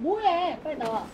뭐해? 빨리 나와.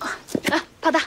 아, 받아.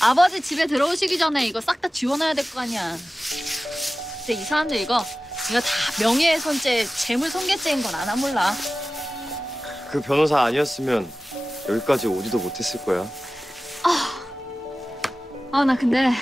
아버지 집에 들어오시기 전에 이거 싹 다 지워놔야 될 거 아니야. 근데 이 사람들 이거 이거 다 명예훼손죄, 재물손괴죄인 건 아나 몰라. 그 변호사 아니었으면 여기까지 오지도 못했을 거야. 아나 근데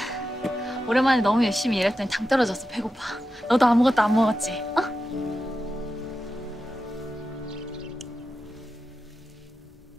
오랜만에 너무 열심히 일했더니 당 떨어졌어. 배고파. 너도 아무것도 안 먹었지?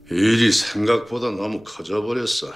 일이 생각보다 너무 커져버렸어.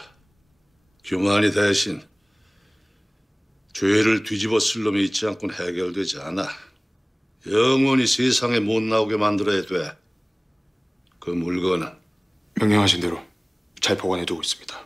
규만이 대신 죄를 뒤집어 쓸 놈이 있지 않고는 해결되지 않아. 영원히 세상에 못 나오게 만들어야 돼. 그 물건은 명령하신 대로 잘 보관해 두고 있습니다.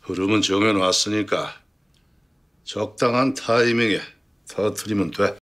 흐름은 정해놨으니까 적당한 타이밍에 터트리면 돼.